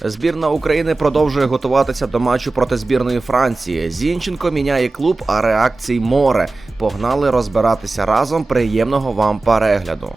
Збірна України продовжує готуватися до матчу проти збірної Франції. Зінченко міняє клуб, а реакцій море. Погнали розбиратися разом. Приємного вам перегляду.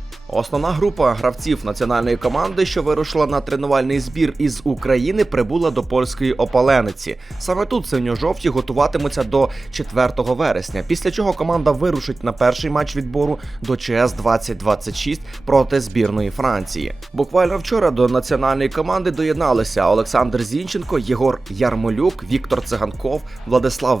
Основна група гравців національної команди, що вирушила на тренувальний збір із України, прибула до польської опалениці. Саме тут синьо-жовті готуватимуться до 4 вересня. Після чого команда вирушить на перший матч відбору до ЧС 2026 проти збірної Франції. Буквально вчора до національної команди доєдналися Олександр Зінченко, Єгор Ярмолюк, Віктор Циганков, Владислав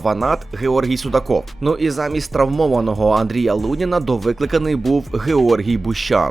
Ванат, Георгій Судаков. Ну і замість травмованого Андрія Луніна довикликаний був Георгій Бущан.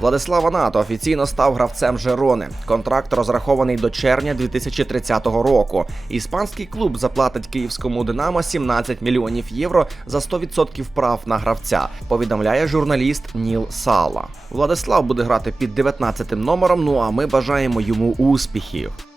Владислав Ванат офіційно став гравцем Жерони. Контракт розрахований до червня 2030 року. Іспанський клуб заплатить київському Динамо 17 мільйонів євро за 100% прав на гравця. Повідомляє журналіст Ніл Сала. Владислав буде грати під 19 номером. Ну а ми бажаємо йому успіхів.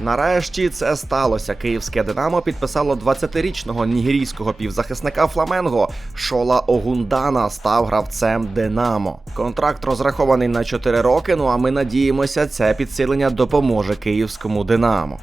Нарешті це сталося. Київське Динамо підписало 20-річного нігерійського півзахисника Фламенго Шола Огундана став гравцем Динамо. Контракт розрахований на 4 роки. Ну а ми надіємося, це підсилення допоможе київському Динамо.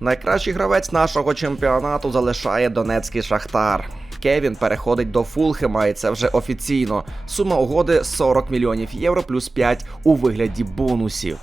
Найкращий гравець нашого чемпіонату залишає Донецький Шахтар. Кевін переходить до Фулхема, і це вже офіційно. Сума угоди 40 мільйонів євро плюс 5 у вигляді бонусів.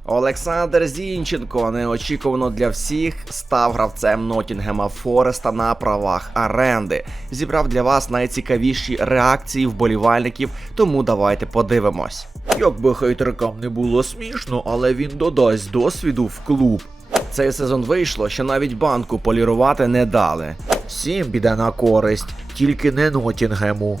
Олександр Зінченко неочікувано для всіх став гравцем Нотінгема Фореста на правах оренди. Зібрав для вас найцікавіші реакції вболівальників, тому давайте подивимось. Як би хейтеркам не було смішно, але він додасть досвіду в клуб. Цей сезон вийшло, що навіть банку полірувати не дали. Всім піде на користь, тільки не Нотінгему.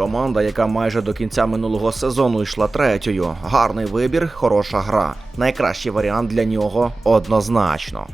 Команда, яка майже до кінця минулого сезону йшла третьою. Гарний вибір, хороша гра. Найкращий варіант для нього однозначно.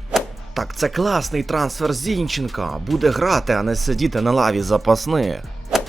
Так це класний трансфер Зінченка. Буде грати, а не сидіти на лаві запасних.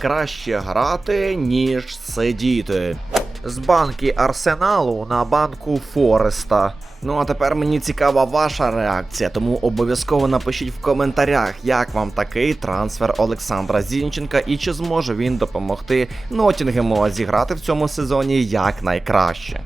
Краще грати, ніж сидіти. З банки Арсеналу на банку Фореста. Ну а тепер мені цікава ваша реакція, тому обов'язково напишіть в коментарях, як вам такий трансфер Олександра Зінченка і чи зможе він допомогти Нотінгему зіграти в цьому сезоні якнайкраще.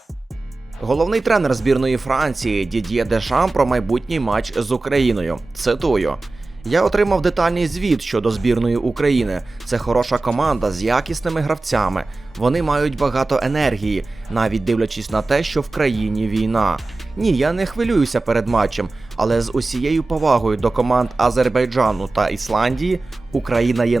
Головний тренер збірної Франції Дід'є Дешам про майбутній матч з Україною. Цитую. Я отримав детальний звіт щодо збірної України. Це хороша команда з якісними гравцями. Вони мають багато енергії, навіть дивлячись на те, що в країні війна. Ні, я не хвилююся перед матчем, але з усією повагою до команд Азербайджану та Ісландії Україна є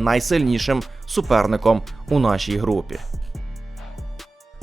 найсильнішим суперником у нашій групі.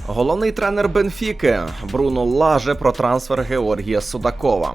Головний тренер Бенфіки Бруно лаже про трансфер Георгія Судакова.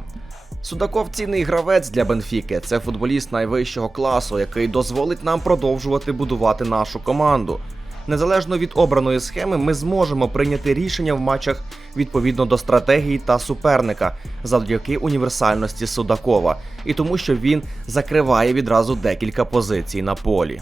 Судаков цінний гравець для Бенфіки. Це футболіст найвищого класу, який дозволить нам продовжувати будувати нашу команду. Незалежно від обраної схеми, ми зможемо прийняти рішення в матчах відповідно до стратегії та суперника завдяки універсальності Судакова і тому, що він закриває відразу декілька позицій на полі.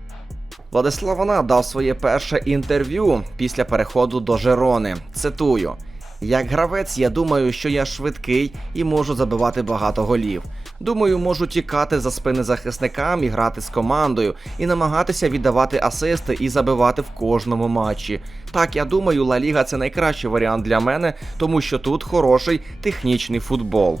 Владислав Вана дав своє перше інтерв'ю після переходу до Жерони. Цитую: як гравець, я думаю, що я швидкий і можу забивати багато голів. Думаю, можу тікати за спини захисникам і грати з командою, і намагатися віддавати асисти і забивати в кожному матчі. Так, я думаю, Ла Ліга це найкращий варіант для мене, тому що тут хороший технічний футбол.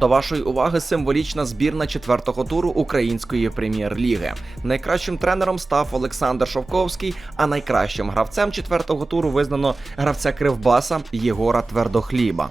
До вашої уваги символічна збірна четвертого туру української прем'єр-ліги. Найкращим тренером став Олександр Шовковський, а найкращим гравцем четвертого туру визнано гравця Кривбаса Єгора Твердохліба.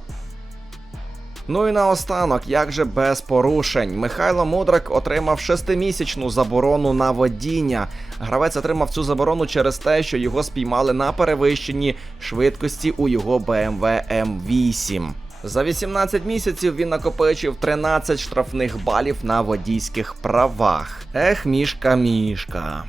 Ну і наостанок, як же без порушень, Михайло Мудрик отримав шестимісячну заборону на водіння. Гравець отримав цю заборону через те, що його спіймали на перевищенні швидкості у його BMW M8. За 18 місяців він накопичив 13 штрафних балів на водійських правах. Ех, мішка, мішка.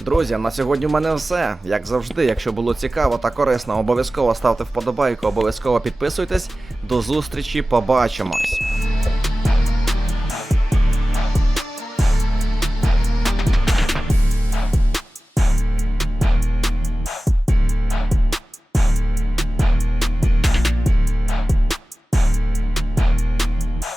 Друзі, на сьогодні в мене все. Як завжди, якщо було цікаво та корисно, обов'язково ставте вподобайку, обов'язково підписуйтесь. До зустрічі, побачимось.